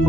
The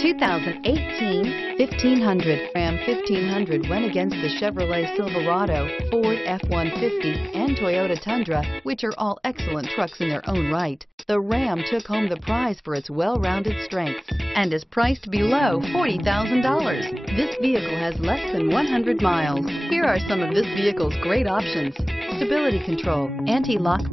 2018 1500 Ram 1500 went against the Chevrolet Silverado, Ford F-150, and Toyota Tundra, which are all excellent trucks in their own right. The Ram took home the prize for its well-rounded strengths and is priced below $40,000. This vehicle has less than 100 miles. Here are some of this vehicle's great options. Stability control, anti-lock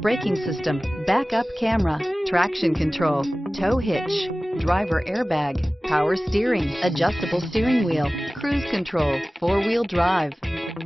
braking system, backup camera, traction control, tow hitch, driver airbag, power steering, adjustable steering wheel, cruise control, four-wheel drive.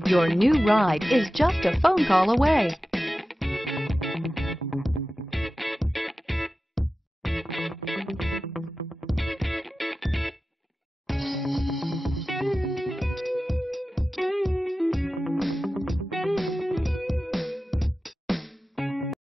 Your new ride is just a phone call away.